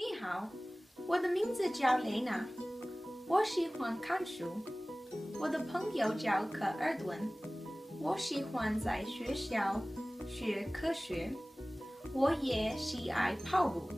你好，我的名字叫雷娜，我喜欢看书。我的朋友叫科尔顿，我喜欢在学校学科学。我也喜爱跑步。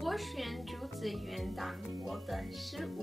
我选竹子园当我的食物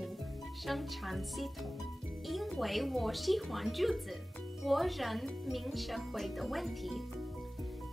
生产系统，因为我喜欢竹子。我认明社会的问题，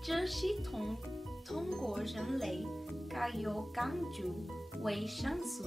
这系统通过人类该有感注维生素。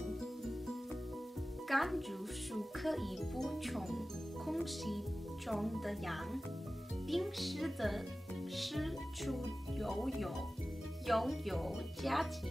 感注素可以补充空气中的氧，并使得使出拥有拥有家庭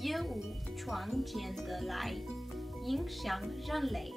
业务创建的来影响人类。